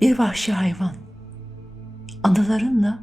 Bir vahşi hayvan. Anılarınla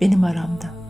benim aramda.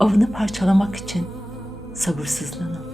Avını parçalamak için sabırsızlanın.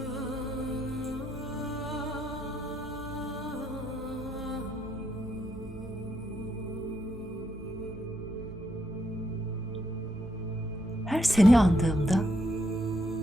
Her seni andığımda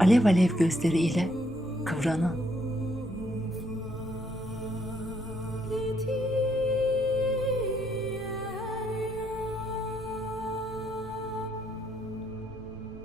alev alev gözleriyle kıvranan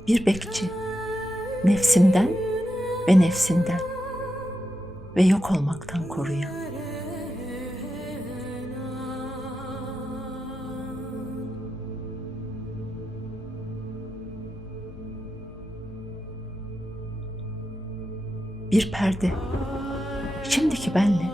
bir bekçi nefsimden ve nefsinden ve yok olmaktan koruyan. Bir perde. Şimdiki benle,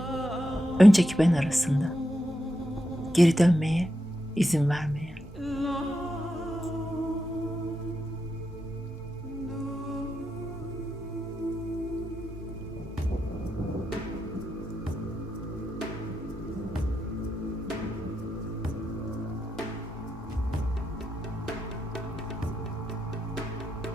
önceki ben arasında. Geri dönmeye, izin vermeye.